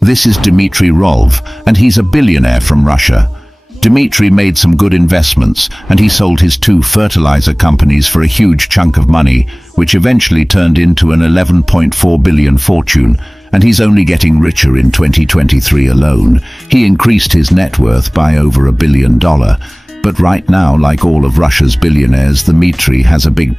This is Dmitry Rolv, and he's a billionaire from Russia. Dmitry made some good investments, and he sold his two fertilizer companies for a huge chunk of money, which eventually turned into an 11.4 billion fortune, and he's only getting richer in 2023 alone. He increased his net worth by over a billion dollar. But right now, like all of Russia's billionaires, the Dmitry has a big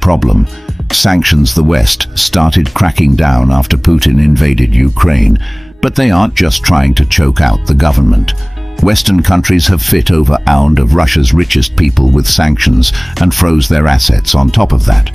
problem. Sanctions the West started cracking down after Putin invaded Ukraine, but they aren't just trying to choke out the government. Western countries have fit over ound of Russia's richest people with sanctions and froze their assets on top of that.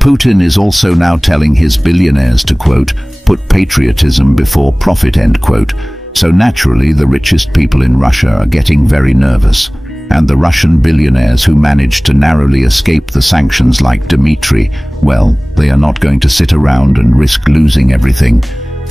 Putin is also now telling his billionaires to, quote, put patriotism before profit, end quote. So naturally, the richest people in Russia are getting very nervous. And the Russian billionaires who managed to narrowly escape the sanctions like Dmitry, well, they are not going to sit around and risk losing everything.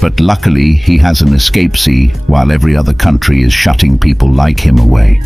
But luckily, he has an escape sea while every other country is shutting people like him away.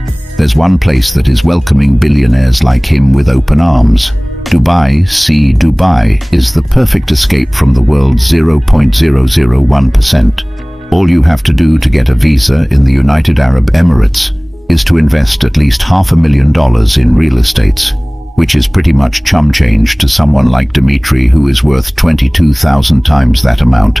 There's one place that is welcoming billionaires like him with open arms. Dubai, see Dubai, is the perfect escape from the world's 0.001%. All you have to do to get a visa in the United Arab Emirates is to invest at least half a million dollars in real estates, which is pretty much chum change to someone like Dmitry who is worth 22,000 times that amount.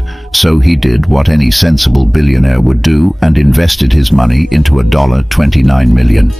So he did what any sensible billionaire would do and invested his money into a dollar 29 million.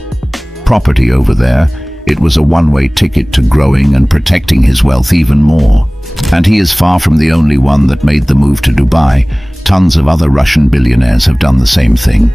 Property over there, it was a one-way ticket to growing and protecting his wealth even more. And he is far from the only one that made the move to Dubai. Tons of other Russian billionaires have done the same thing.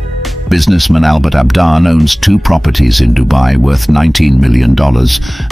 Businessman Albert Avdolyan owns two properties in Dubai worth $19 million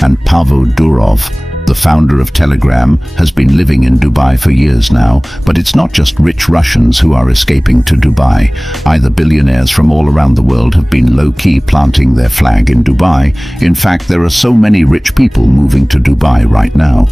and Pavel Durov, the founder of Telegram, has been living in Dubai for years now, but it's not just rich Russians who are escaping to Dubai. Either billionaires from all around the world have been low-key planting their flag in Dubai. In fact, there are so many rich people moving to Dubai right now.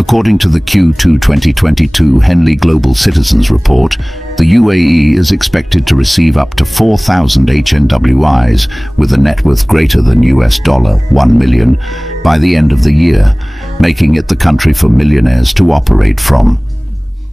According to the Q2 2022 Henley Global Citizens Report, the UAE is expected to receive up to 4,000 HNWIs with a net worth greater than US dollar 1 million by the end of the year, making it the country for millionaires to operate from.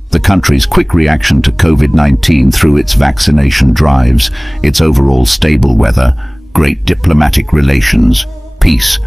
The country's quick reaction to COVID-19 through its vaccination drives, its overall stable weather, great diplomatic relations, peace,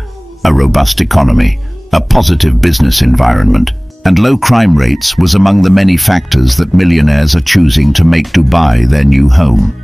a robust economy, a positive business environment, and low crime rates was among the many factors that millionaires are choosing to make Dubai their new home.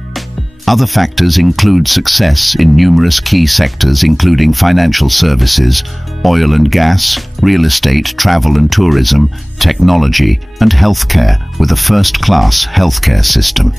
Other factors include success in numerous key sectors including financial services, oil and gas, real estate, travel and tourism, technology and healthcare with a first-class healthcare system.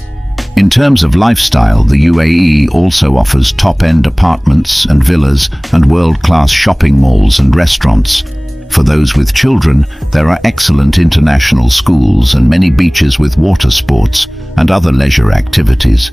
In terms of lifestyle, the UAE also offers top-end apartments and villas and world-class shopping malls and restaurants. For those with children, there are excellent international schools and many beaches with water sports and other leisure activities.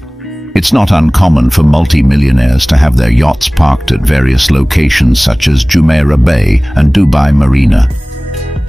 It's not uncommon for multi-millionaires to have their yachts parked at various locations such as Jumeirah Bay and Dubai Marina.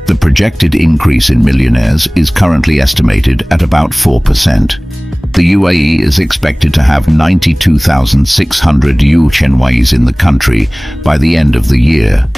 The projected increase in millionaires is currently estimated at about 4%. The UAE is expected to have 92,600 HNWIs in the country by the end of the year.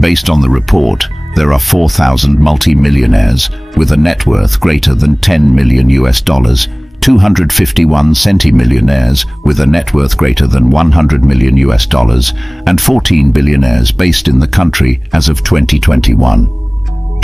Based on the report, there are 4,000 multi-millionaires with a net worth greater than 10 million US dollars, 251 centimillionaires with a net worth greater than 100 million US dollars, and 14 billionaires based in the country as of 2021.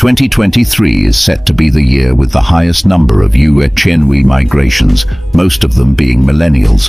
2023 is set to be the year with the highest number of HNWI migrations, most of them being millennials.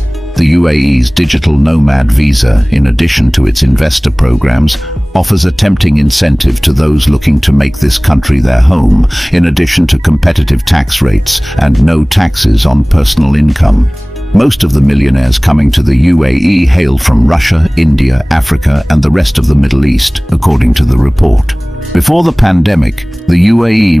The UAE's digital nomad visa, in addition to its investor programs, offers a tempting incentive to those looking to make this country their home, in addition to competitive tax rates and no taxes on personal income. Most of the millionaires coming to the UAE hail from Russia, India, Africa and the rest of the Middle East, according to the report. Before the pandemic, the UAE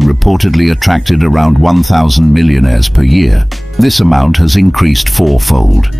reportedly attracted around 1,000 millionaires per year. This amount has increased fourfold.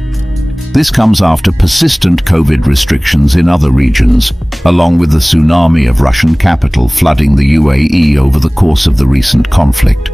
This comes after persistent COVID restrictions in other regions, along with the tsunami of Russian capital flooding the UAE over the course of the recent conflict.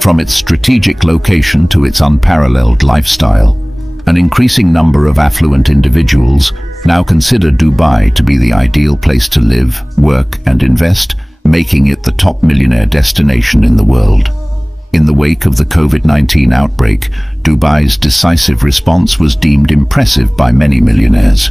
From its strategic location to its unparalleled lifestyle, an increasing number of affluent individuals now consider Dubai to be the ideal place to live, work and invest, making it the top millionaire destination in the world. In the wake of the COVID-19 outbreak, Dubai's decisive response was deemed impressive by many millionaires.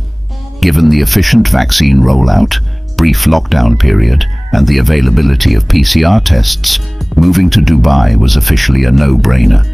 Given the efficient vaccine rollout, brief lockdown period, and the availability of PCR tests, moving to Dubai was officially a no-brainer.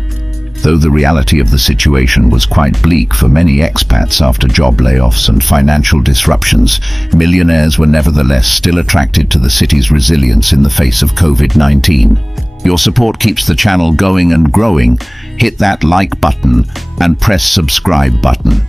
Though the reality of the situation was quite bleak for many expats after job layoffs and financial disruptions, millionaires were nevertheless still attracted to the city's resilience in the face of COVID-19. Your support keeps the channel going and growing. Hit that like button and press subscribe button.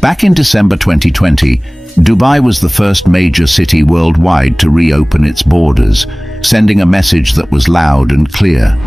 Back in December 2020, Dubai was the first major city worldwide to reopen its borders, sending a message that was loud and clear.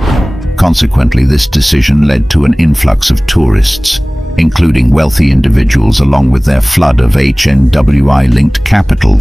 Consequently, this decision led to an influx of tourists, including wealthy individuals along with their flood of HNWI-linked capital.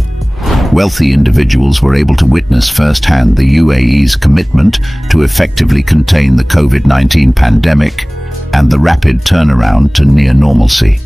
Wealthy individuals were able to witness firsthand the UAE's commitment to effectively contain the COVID-19 pandemic and the rapid turnaround to near normalcy.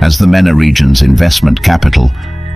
As the MENA region's investment capital,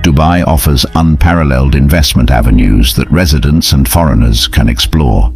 Dubai offers unparalleled investment avenues that residents and foreigners can explore.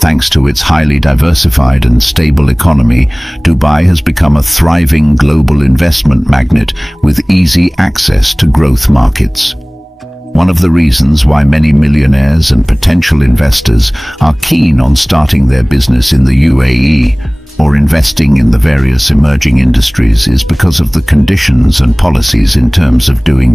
Thanks to its highly diversified and stable economy, Dubai has become a thriving global investment magnet with easy access to growth markets. One of the reasons why many millionaires and potential investors are keen on starting their business in the UAE or investing in the various emerging industries is because of the conditions and policies in terms of doing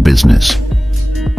business.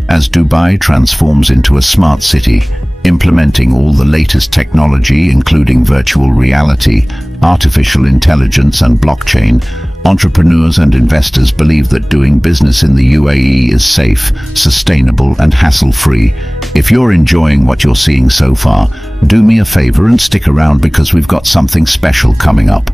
As Dubai transforms into a smart city, implementing all the latest technology including virtual reality, artificial intelligence and blockchain, Entrepreneurs and investors believe that doing business in the UAE is safe, sustainable and hassle-free. If you're enjoying what you're seeing so far, do me a favor and stick around because we've got something special coming up.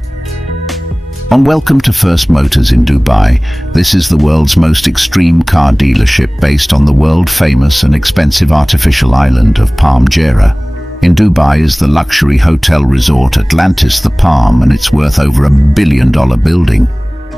On Welcome to First Motors in Dubai, this is the world's most extreme car dealership based on the world-famous and expensive artificial island of Palm Jumeirah. In Dubai is the luxury hotel resort Atlantis the Palm and it's worth over a billion dollar building.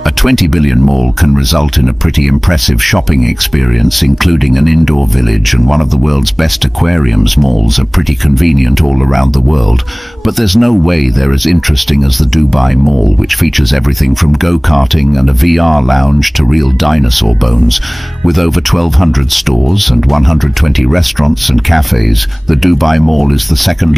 A 20 billion mall can result in a pretty impressive shopping experience, including an indoor village and one of the world's best aquariums malls are pretty convenient all around the world, but there's no way they're as interesting as the Dubai Mall, which features everything from go-karting and a VR lounge to real dinosaur bones. With over 1,200 stores and 120 restaurants and cafes, the Dubai Mall is the second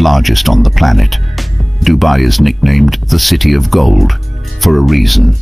largest on the planet. Dubai is nicknamed the City of Gold for a reason.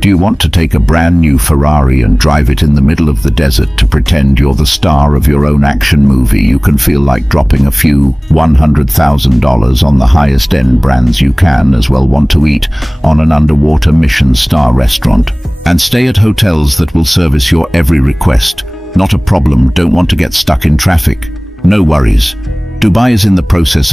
Do you want to take a brand new Ferrari and drive it in the middle of the desert to pretend you're the star of your own action movie? You can feel like dropping a few $100,000 on the highest end brands you can as well want to eat on an underwater Michelin star restaurant. And stay at hotels that will service your every request. Not a problem, don't want to get stuck in traffic. No worries. Dubai is in the process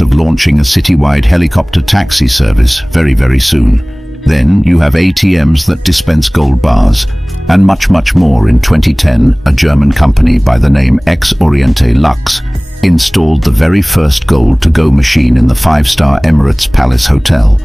of launching a citywide helicopter taxi service very, very soon. Then you have ATMs that dispense gold bars, and much, much more. In 2010, a German company by the name Ex Oriente Lux installed the very first gold-to-go machine in the five-star Emirates Palace Hotel.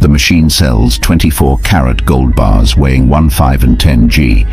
The machine sells 24-carat gold bars weighing 1, 5 and 10 G.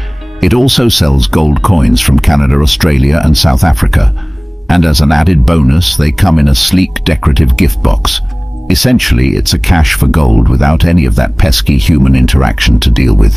It also sells gold coins from Canada, Australia and South Africa. And as an added bonus, they come in a sleek decorative gift box. Essentially, it's a cash for gold without any of that pesky human interaction to deal with.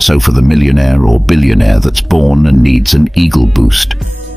So for the millionaire or billionaire that's born and needs an eagle boost,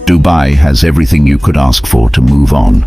Dubai has everything you could ask for to move on.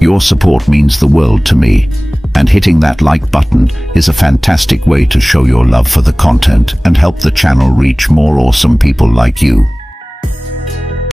Your support means the world to me, and hitting that like button is a fantastic way to show your love for the content and help the channel reach more awesome people like you.